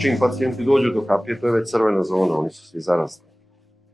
čim pacijenti dođu do kapije, to je već crvena zona, oni su svi zarasli.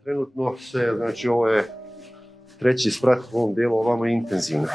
Trenutno se, znači ovo je treći sprat u ovom dijelu, ovamo je intenzivno.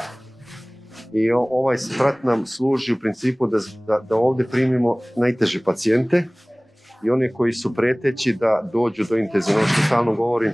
I ovaj sprat nam služi u principu da, da, da ovdje primimo najteže pacijente i one koji su preteći da dođu do intenzivnog, što stalno govorim,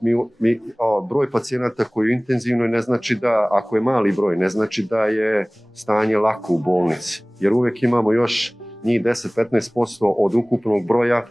mi, mi, broj pacijenata koji je intenzivno ne znači da, ako je mali broj, ne znači da je stanje lako u bolnici. Jer uvijek imamo još njih 10-15% od ukupnog broja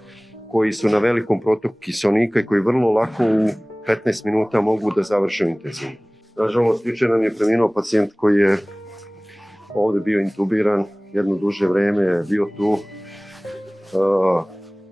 koji su na velikom protoku kiselnika i koji vrlo lako u 15 minuta mogu da završe intenzivno. Nažalost, jučer nam je preminuo pacijent koji je ovdje bio intubiran jedno duže vrijeme, bio tu. Uh,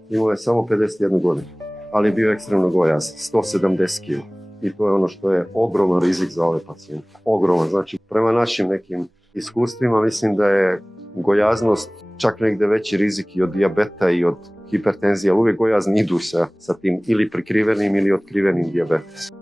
imao je samo 51 godinu ali je bio ekstremno gojazan, 170 kg. I to je ono što je ogroman rizik za ove pacijente. Ogroman, znači prema našim nekim iskustvima mislim da je gojaznost čak negdje veći rizik i od dijabeta i od hipertenzije, ali uvijek gojazni idu sa, sa tim ili prikrivenim ili otkrivenim dijabetesom.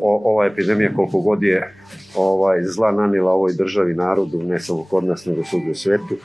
ova epidemija koliko god je ovaj, zla nanila ovoj državi, narodu, ne samo kod nas nego svugdje u svijetu,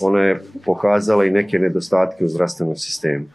ona je pokazala i neke nedostatke u zdravstvenom sistemu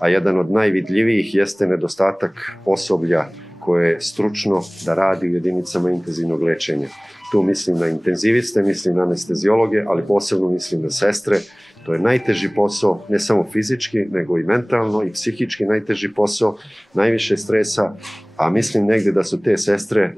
a jedan od najvidljivijih jeste nedostatak osoblja koje je stručno da radi u jedinicama intenzivnog liječenja. Tu mislim na intenziviste, mislim na anesteziologe, ali posebno mislim na sestre. To je najteži posao, ne samo fizički, nego i mentalno i psihički najteži posao, najviše stresa, a mislim negdje da su te sestre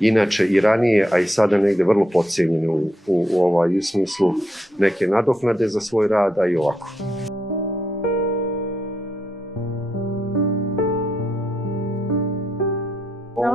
inače i ranije, a i sada negdje vrlo podcijenjene u, u, u, ovaj, u smislu neke nadoknade za svoj rad, a i ovako.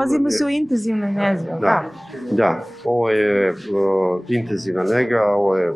Nalazimo se u intenzivnoj njezi, da. Da, ovo je uh, intenzivna njega, ovo je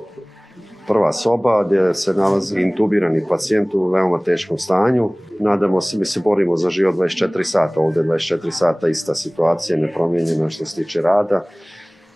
prva soba gdje se nalazi intubirani pacijent u veoma teškom stanju. Nadamo se, mi se borimo za život 24 sata, ovdje 24 sata ista situacija, nepromijenjena što se tiče rada.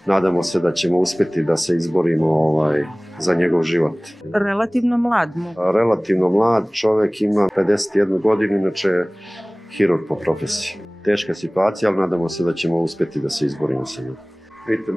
Nadamo se da ćemo uspjeti da se izborimo ovaj, za njegov život. Relativno mlad mu. Relativno mlad, čovjek ima 51 godinu, inače hirurg po profesiji teška situacija, ali nadamo se da ćemo uspjeti da se izborimo sa njom. Vidite,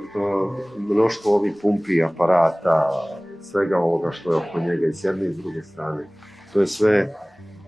mnoštvo ovih pumpi, aparata, svega ovoga što je oko njega i s jedne i s druge strane. To je sve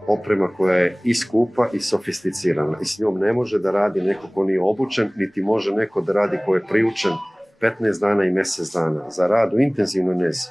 oprema koja je i skupa i sofisticirana i s njom ne može da radi neko ko nije obučen, niti može neko da radi ko je priučen 15 dana i mjesec dana. Za rad u intenzivnoj nezi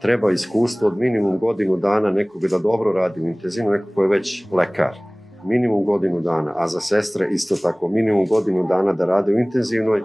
treba iskustvo od minimum godinu dana nekog da dobro radi u intenzivnoj, neko ko je već lekar minimum godinu dana, a za sestre isto tako minimum godinu dana da rade u intenzivnoj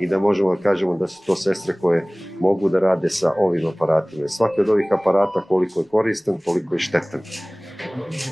i da možemo da kažemo da su to sestre koje mogu da rade sa ovim aparatima. Svaki od ovih aparata koliko je koristan, koliko je štetan.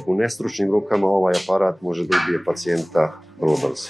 U nestručnim rukama ovaj aparat može da ubije pacijenta vrlo brzo.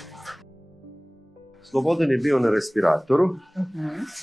Slobodan je bio na respiratoru uh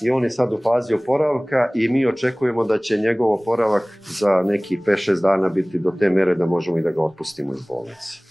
i on je sad u fazi oporavka i mi očekujemo da će njegov oporavak za neki 5-6 dana biti do te mere da možemo i da ga otpustimo iz bolnice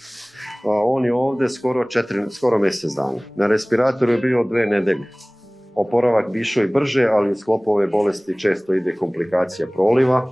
on je ovdje skoro, četiri, skoro mjesec dana. Na respiratoru je bio dve nedelje. Oporavak bi išao i brže, ali u sklopu ove bolesti često ide komplikacija proliva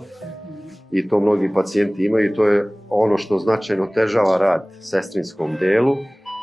i to mnogi pacijenti imaju. To je ono što značajno težava rad sestrinskom delu,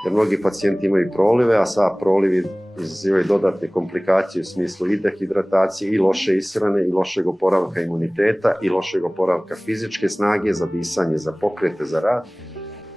jer mnogi pacijenti imaju prolive, a sa prolivi izazivaju dodatne komplikacije u smislu i dehidratacije, i loše ishrane, i lošeg oporavka imuniteta, i lošeg oporavka fizičke snage za disanje, za pokrete, za rad.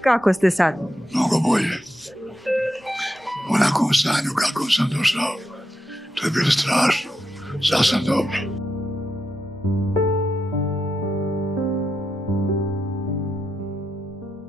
Kako ste sad? Mnogo bolje. U onakom stanju kako sam došao, to je bilo strašno. Sad sam dobro.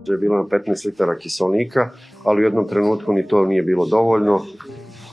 je bilo na 15 litara kiselnika, ali u jednom trenutku ni to nije bilo dovoljno.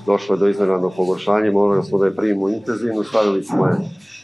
Došlo je do iznenadnog pogoršanja, morali smo da je primimo intenzivno, stavili smo je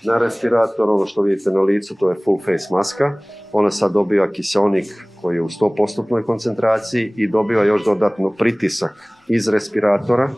na respirator, ono što vidite na licu to je full face maska. Ona sad dobiva kiselnik koji je u 100% koncentraciji i dobiva još dodatno pritisak iz respiratora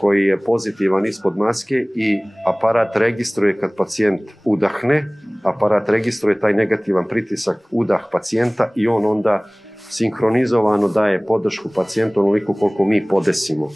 koji je pozitivan ispod maske i aparat registruje kad pacijent udahne, aparat registruje taj negativan pritisak udah pacijenta i on onda sinkronizovano daje podršku pacijentu onoliko koliko mi podesimo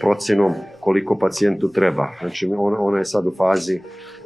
procjenom koliko pacijentu treba. Znači ona je sad u fazi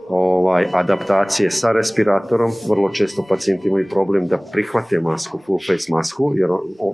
ovaj, adaptacije sa respiratorom. Vrlo često pacijenti imaju problem da prihvate masku, full face masku, jer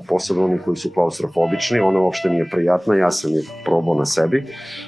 posebno oni koji su klaustrofobični, ona uopšte nije prijatna, ja sam je probao na sebi,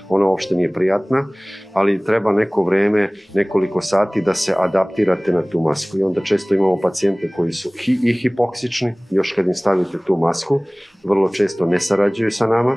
ona uopšte nije prijatna, ali treba neko vreme, nekoliko sati da se adaptirate na tu masku. I onda često imamo pacijente koji su hi, i hipoksični, još kad im stavite tu masku, vrlo često ne sarađuju sa nama,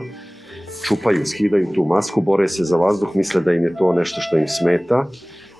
čupaju, skidaju tu masku, bore se za vazduh, misle da im je to nešto što im smeta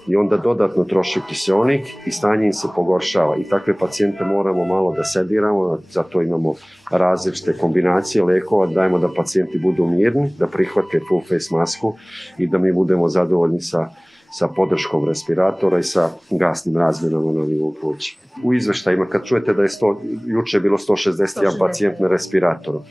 i onda dodatno troše kiseonik i stanje im se pogoršava. I takve pacijente moramo malo da sediramo, zato imamo različite kombinacije lekova, dajemo da pacijenti budu mirni, da prihvate full face masku i da mi budemo zadovoljni sa sa podrškom respiratora i sa gasnim razmjenama na nivou pluća. U izveštajima, kad čujete da je 100, juče je bilo 161 pacijent na respiratoru,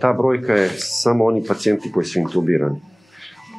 ta brojka je samo oni pacijenti koji su intubirani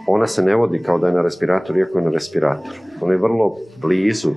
ona se ne vodi kao da je na respiratoru, iako je na respiratoru. Ona je vrlo blizu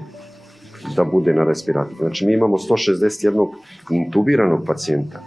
da bude na respiratoru. Znači mi imamo 161 intubiranog pacijenta,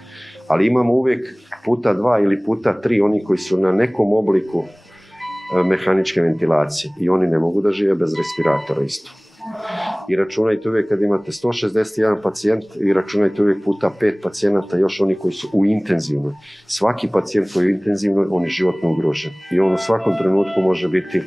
ali imamo uvijek puta dva ili puta tri oni koji su na nekom obliku e, mehaničke ventilacije i oni ne mogu da žive bez respiratora isto i računajte uvijek kad imate 161 pacijent i računajte uvijek puta pet pacijenata, još oni koji su u intenzivnoj. Svaki pacijent koji je u intenzivnoj, on je životno ugrožen i on u svakom trenutku može biti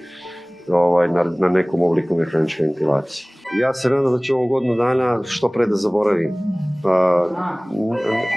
ovaj, na, na nekom obliku mehaničke ventilacije. Ja se nadam da će ovo godinu dana što pre da zaboravim. Pa,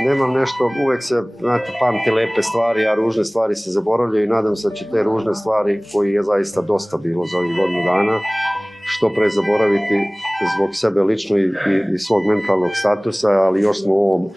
nemam nešto, uvek se, znate, pamti lepe stvari, a ružne stvari se zaboravljaju i nadam se da će te ružne stvari, koji je zaista dosta bilo za ovih godinu dana, što pre zaboraviti zbog sebe lično i, i, i svog mentalnog statusa, ali još smo u ovom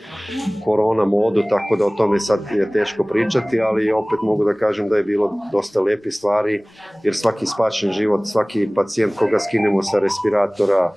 korona modu, tako da o tome sad je teško pričati, ali opet mogu da kažem da je bilo dosta lepi stvari, jer svaki spačen život, svaki pacijent koga skinemo sa respiratora,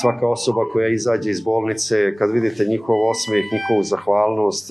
svaka osoba koja izađe iz bolnice, kad vidite njihov osmeh, njihovu zahvalnost,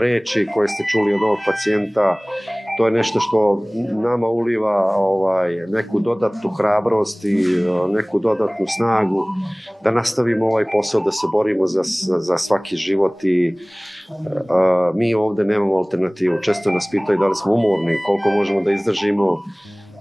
reči koje ste čuli od ovog pacijenta, to je nešto što nama uliva ovaj, neku dodatnu hrabrost i neku dodatnu snagu da nastavimo ovaj posao, da se borimo za, za svaki život i a, mi ovde nemamo alternativu. Često nas pitaju da li smo umorni, koliko možemo da izdržimo.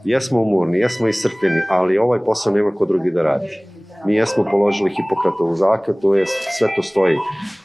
Jesmo umorni, jesmo iscrpljeni, ali ovaj posao nema ko drugi da radi. Mi jesmo položili Hipokratovu zakletu, je, sve to stoji,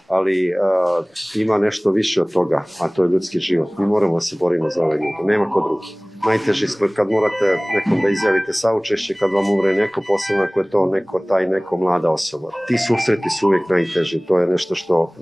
ali uh, ima nešto više od toga, a to je ljudski život. Mi moramo da se borimo za ove ljude, nema ko drugi. Najteži smo kad morate nekom da izjavite saučešće, kad vam umre neko, posebno ako je to neko, taj neko mlada osoba. Ti susreti su uvijek najteži, to je nešto što,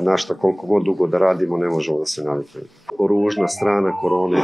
na šta koliko god dugo da radimo, ne možemo da se naviknemo. Ružna strana korone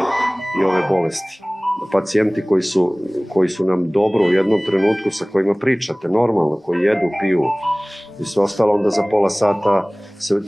i ove bolesti pacijenti koji su, koji su nam dobro u jednom trenutku sa kojima pričate normalno, koji jedu, piju i sve ostalo, onda za pola sata se uh,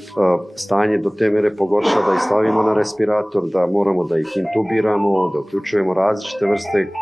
stanje do te mere pogorša da ih stavimo na respirator, da moramo da ih intubiramo, da uključujemo različite vrste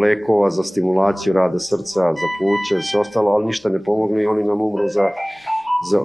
lekova za stimulaciju rada srca, za pluće, sve ostalo, ali ništa ne pomogne i oni nam umru za za,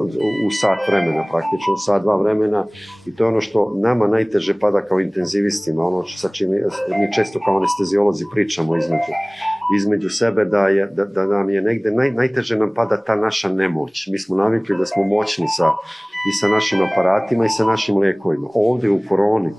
u sat vremena, praktično sat, dva vremena i to je ono što nama najteže pada kao intenzivistima, ono sa čim mi često kao anesteziolozi pričamo između, između sebe da, je, da, da nam je negde, naj, najteže nam pada ta naša nemoć. Mi smo navikli da smo moćni sa, i sa našim aparatima i sa našim lekovima. Ovde u koroni,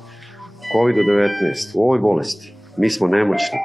COVID-19, u ovoj bolesti, mi smo nemoćni.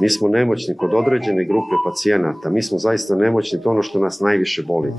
Mi smo nemoćni kod određene grupe pacijenata, mi smo zaista nemoćni, to ono što nas najviše boli.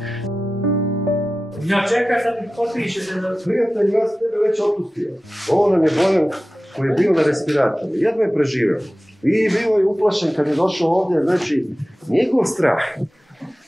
Ja čekaš da mi potpišete da... Prijatelj, ja sam tebe već otpustio. Ovo nam je Bojan koji je bio na respiratoru. Jedva je preživeo. I bio je uplašen kad je došao ovdje, znači, njegov strah,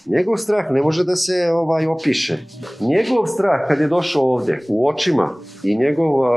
njegov strah ne može da se ovaj opiše. Njegov strah kad je došao ovdje u očima i njegov uh,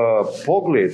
pogled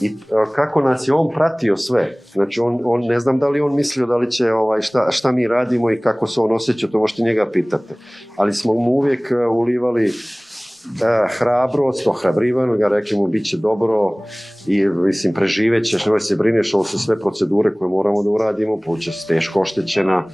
i kako nas je on pratio sve. Znači, on, on, ne znam da li on mislio da li će, ovaj, šta, šta mi radimo i kako se on osjeća, to možete njega pitate. Ali smo mu uvijek ulivali uh, hrabrost, ohrabrivano ga, rekli mu bit će dobro i mislim preživećeš, nemoj se brineš, ovo su sve procedure koje moramo da uradimo, pluća se teško oštećena,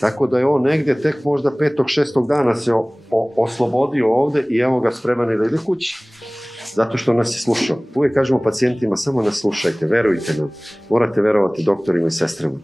tako da je on negde tek možda petog, šestog dana se o, o, oslobodio ovde i evo ga spreman da ide kući zato što nas je slušao. Uvijek kažemo pacijentima, samo nas slušajte, verujte nam. Morate verovati doktorima i sestrama.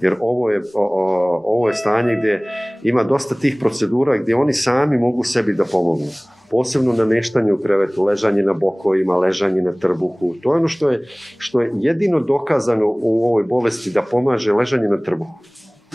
jer ovo je, o, o, ovo je stanje gdje ima dosta tih procedura gdje oni sami mogu sebi da pomognu. Posebno namještanje u krevetu, ležanje na bokovima, ležanje na trbuhu. To je ono što je, što je jedino dokazano u ovoj bolesti da pomaže ležanje na trbuhu.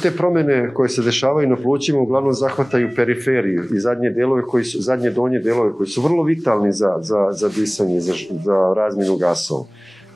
Te promjene koje se dešavaju na plućima uglavnom zahvataju periferiju i zadnje delove koji su, zadnje donje delove koji su vrlo vitalni za, za, za disanje, za, za razmjenu gasova.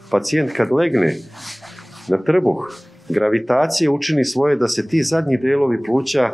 Pacijent kad legne na trbuh, gravitacija učini svoje da se ti zadnji delovi pluća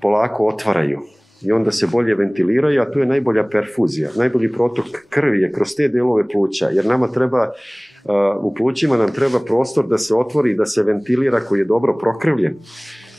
polako otvaraju i onda se bolje ventiliraju, a tu je najbolja perfuzija. Najbolji protok krvi je kroz te delove pluća, jer nama treba, uh, u plućima nam treba prostor da se otvori i da se ventilira koji je dobro prokrvljen.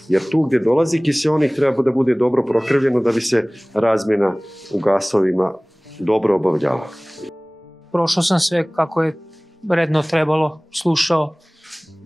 Jer tu gdje dolazi kiseonik treba da bude dobro prokrvljeno da bi se razmjena u gasovima dobro obavljala. Prošao sam sve kako je redno trebalo, slušao.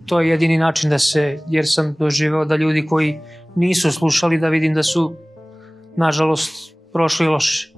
To je jedini način da se, jer sam doživeo da ljudi koji nisu slušali da vidim da su nažalost prošli loše.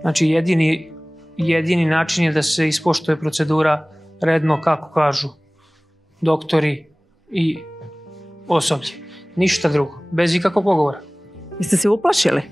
Znači jedini, jedini način je da se ispoštuje procedura redno kako kažu doktori i osoblje. Ništa drugo, bez ikakvog pogovora. Jeste se uplašili?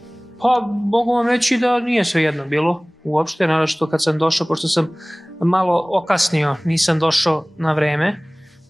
Pa mogu vam reći da nije sve jedno bilo uopšte, naravno kad sam došao, pošto sam malo okasnio, nisam došao na vreme,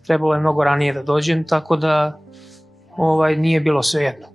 trebalo je mnogo ranije da dođem, tako da ovaj, nije bilo sve jedno.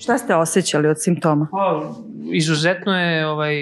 Šta ste osjećali od simptoma? Pa, izuzetno je, ovaj,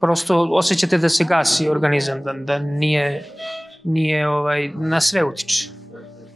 prosto osjećate da se gasi organizam, da, da nije, nije ovaj, na sve utiče.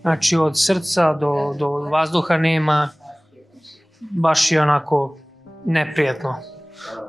Znači od srca do, do vazduha nema, baš je onako neprijatno,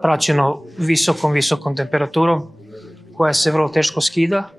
praćeno visokom, visokom temperaturom koja se vrlo teško skida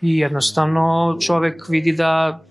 i jednostavno čovek vidi da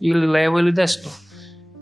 ili levo ili desno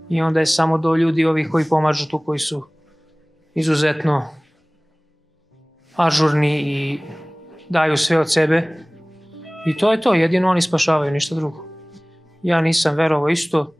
i onda je samo do ljudi ovih koji pomažu tu, koji su izuzetno ažurni i daju sve od sebe. I to je to, jedino oni spašavaju, ništa drugo. Ja nisam verovao isto,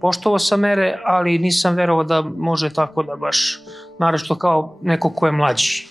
poštovao sam mere, ali nisam verovao da može tako da baš, naravno kao neko ko je mlađi.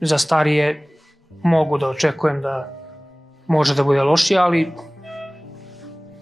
Za starije mogu da očekujem da može da bude lošije, ali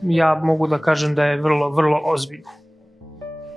ja mogu da kažem da je vrlo, vrlo ozbiljno.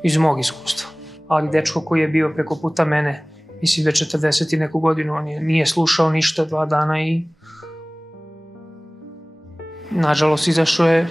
Iz mog iskustva. Ali dečko koji je bio preko puta mene, mislim da je 40 i neku godinu, on je, nije slušao ništa dva dana i nažalost izašao je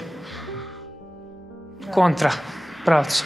kontra pravca.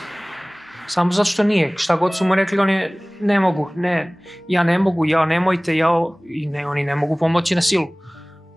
Samo zato što nije. Šta god su mu rekli, on je ne mogu, ne, ja ne mogu, ja nemojte, ja, i ne, oni ne mogu pomoći na silu.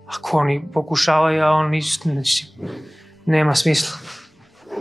Ako oni pokušavaju, a oni, mislim, nema smisla.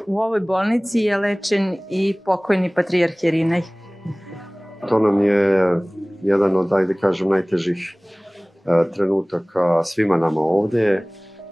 U ovoj bolnici je lečen i pokojni patrijarh Jerinej. To nam je jedan od, ajde kažem, najtežih e, trenutaka svima nama ovdje.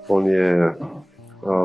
On je e,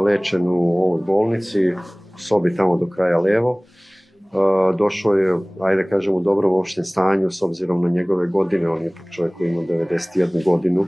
lečen u ovoj bolnici, u sobi tamo do kraja levo. E, došao je, ajde kažem, u dobrom opštem stanju s obzirom na njegove godine. On je čovjek koji ima 91 godinu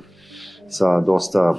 sa dosta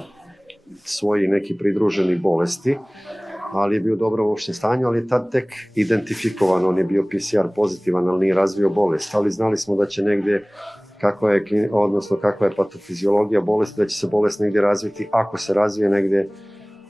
svoji neki pridruženi bolesti, ali je bio u dobrom opštem stanju, ali je tad tek identifikovan, on je bio PCR pozitivan, ali nije razvio bolest, ali znali smo da će negdje kakva je, odnosno kakva je patofiziologija bolesti, da će se bolest negdje razviti, ako se razvije negdje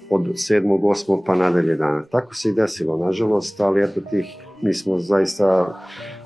od 7. 8. pa nadalje dana. Tako se i desilo, nažalost, ali eto tih, mi smo zaista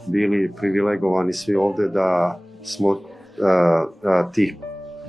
bili privilegovani svi ovde da smo uh, uh, tih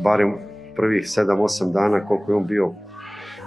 barem prvih 7-8 dana koliko je on bio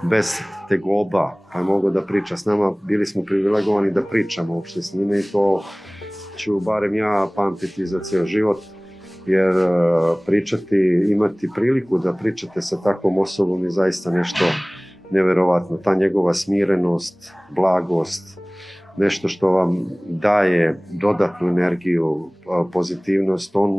bez tegoba, pa je mogao da priča s nama, bili smo privilegovani da pričamo uopšte s njime i to ću barem ja pamtiti za ceo život, jer uh, pričati, imati priliku da pričate sa takvom osobom je zaista nešto neverovatno. Ta njegova smirenost, blagost, nešto što vam daje dodatnu energiju, pozitivnost, on,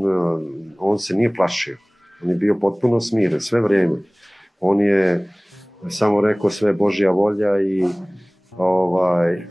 on se nije plašio. On je bio potpuno smiren sve vrijeme. On je samo rekao sve Božja volja i ovaj,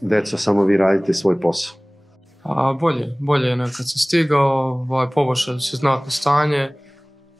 deco, samo vi radite svoj posao. A bolje, bolje je kad sam stigao, ovaj, poboljšalo se znatno stanje.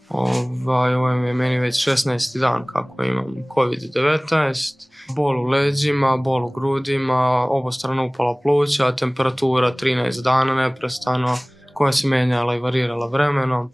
Ovaj, ovo je meni već 16. dan kako imam COVID-19, bol u leđima, bol u grudima, obostrano upala pluća, temperatura 13 dana neprestano, koja se menjala i varirala vremenom,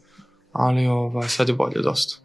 ali ovaj, sad je bolje dosta.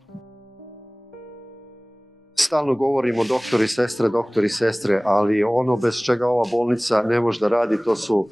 stalno govorimo doktori, sestre, doktori, sestre, ali ono bez čega ova bolnica ne može da radi, to su uh,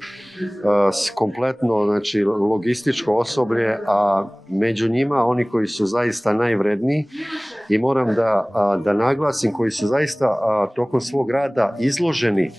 kompletno znači, logističko osoblje, a među njima oni koji su zaista najvredniji i moram da, a, da naglasim, koji su zaista a, tokom svog rada izloženi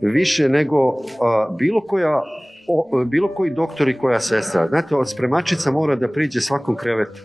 više nego a, bilo koja o, bilo koji doktor i koja sestra. Znate, spremačica mora da priđe svakom krevetu.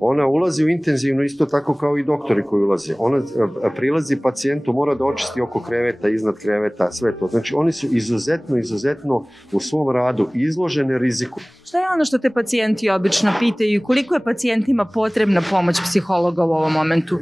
Ona ulazi u intenzivno isto tako kao i doktori koji ulaze. Ona a, prilazi pacijentu, mora da očisti oko kreveta, iznad kreveta, sve to. Znači, oni su izuzetno, izuzetno u svom radu izložene riziku. Šta je ono što te pacijenti obično pitaju i koliko je pacijentima potrebna pomoć psihologa u ovom momentu?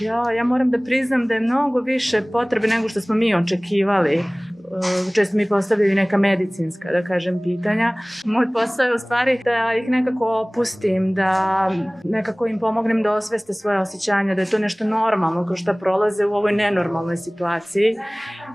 Ja, ja moram da priznam da je mnogo više potrebe nego što smo mi očekivali. Uh, Često mi postavljaju neka medicinska, da kažem, pitanja. Moj posao je u stvari da ih nekako opustim, da nekako im pomognem da osveste svoje osjećanja, da je to nešto normalno kao što prolaze u ovoj nenormalnoj situaciji.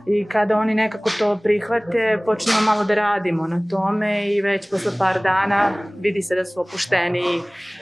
I kada oni nekako to prihvate, počnemo malo da radimo na tome i već posle par dana vidi se da su opušteni,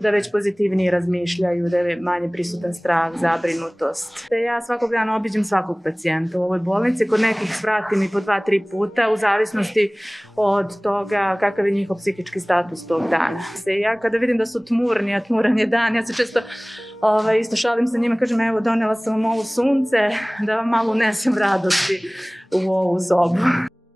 da već pozitivnije razmišljaju, da je manje prisutan strah, zabrinutost. Te ja svakog dana obiđem svakog pacijenta u ovoj bolnici, kod nekih svratim i po dva, tri puta, u zavisnosti od toga kakav je njihov psihički status tog dana. Se ja kada vidim da su tmurni, a tmuran je dan, ja se često ovaj, isto šalim sa njima, kažem evo donela sam vam ovo sunce, da vam malo unesem radosti u ovu sobu.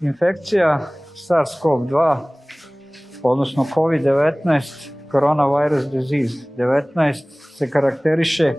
Infekcija SARS-CoV-2, odnosno COVID-19, coronavirus disease 19, se karakteriše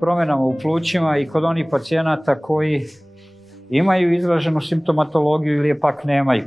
promjenama u plućima i kod onih pacijenata koji imaju izraženu simptomatologiju ili je pak nemaju.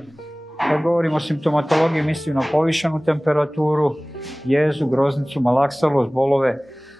Kad govorimo o simptomatologiji, mislim na povišenu temperaturu, jezu, groznicu, malaksalost, bolove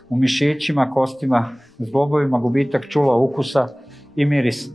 u mišićima, kostima, zglobovima, gubitak čula, ukusa i mirisa.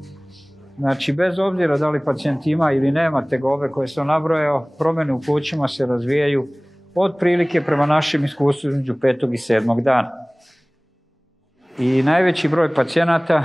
Znači, bez obzira da li pacijent ima ili nema tegobe koje sam nabrojao, promjene u plućima se razvijaju od prilike prema našem iskustvu između petog i sedmog dana. I najveći broj pacijenata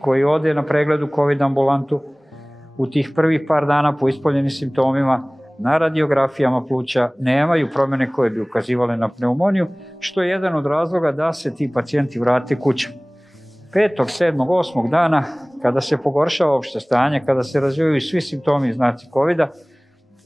koji ode na pregledu COVID ambulantu u tih prvih par dana po ispoljenim simptomima na radiografijama pluća nemaju promjene koje bi ukazivale na pneumoniju, što je jedan od razloga da se ti pacijenti vrate kućama. 5., 7., 8. dana, kada se pogoršava opšte stanje, kada se razvijaju svi simptomi znaci covid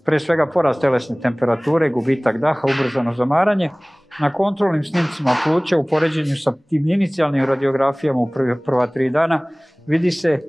pre svega porast telesne temperature, gubitak daha, ubrzano zamaranje, na kontrolnim snimcima pluća u poređenju sa tim inicijalnim radiografijama u prva tri dana vidi se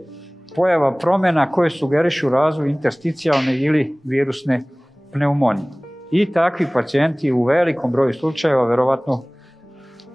pojava promjena koje sugerišu razvoj intersticijalne ili virusne pneumonije. I takvi pacijenti u velikom broju slučajeva, verovatno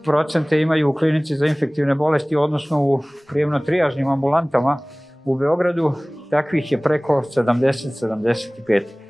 procente imaju u klinici za infektivne bolesti, odnosno u prijemno-trijažnim ambulantama u Beogradu, takvih je preko 70-75%.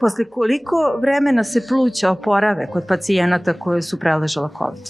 Posle koliko vremena se pluća oporave kod pacijenata koje su preležala COVID?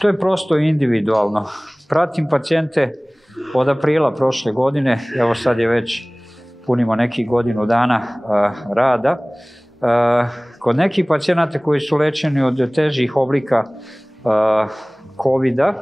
To je prosto individualno. Pratim pacijente od aprila prošle godine, evo sad je već punimo nekih godinu dana a, rada. A, kod nekih pacijenata koji su lečeni od težih oblika a, COVID-a,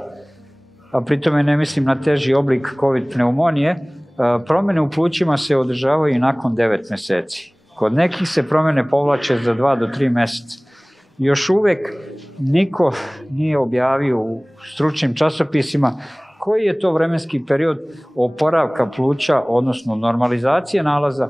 a pritome ne mislim na teži oblik COVID pneumonije, promene u plućima se održavaju i nakon 9 meseci. Kod nekih se promene povlače za 2 do 3 meseca. Još uvek niko nije objavio u stručnim časopisima koji je to vremenski period oporavka pluća, odnosno normalizacije nalaza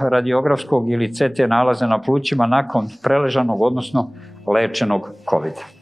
radiografskog ili CT nalaza na plućima nakon preležanog, odnosno lečenog covid -a.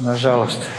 Nažalost.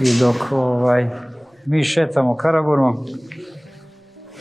I dok ovaj, mi šetamo Karaburom,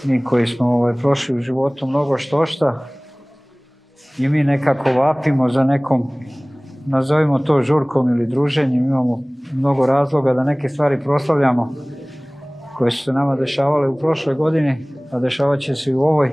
mi koji smo ovaj, prošli u životu mnogo što šta, i mi nekako vapimo za nekom, nazovimo to žurkom ili druženjem, imamo mnogo razloga da neke stvari proslavljamo koje su se nama dešavale u prošloj godini, a dešavat će se i u ovoj,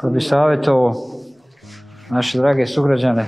pa bi savjetovao naše drage sugrađane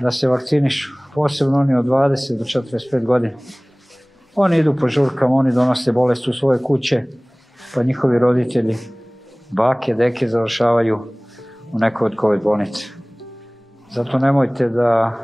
da se vakcinišu, posebno oni od 20 do 45 godina. Oni idu po žurkama, oni donose bolest u svoje kuće, pa njihovi roditelji, bake, deke završavaju u nekoj od COVID bolnice. Zato nemojte da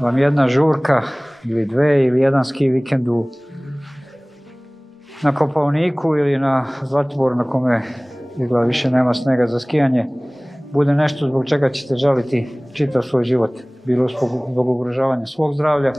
vam jedna žurka ili dve ili jedan ski vikend u na Kopavniku ili na Zlatiboru na kome izgleda više nema snega za skijanje, bude nešto zbog čega ćete žaliti čitav svoj život. Bilo zbog, zbog ugrožavanja svog zdravlja,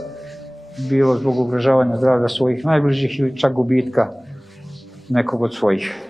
bilo zbog ugrožavanja zdravlja svojih najbližih ili čak gubitka nekog od svojih.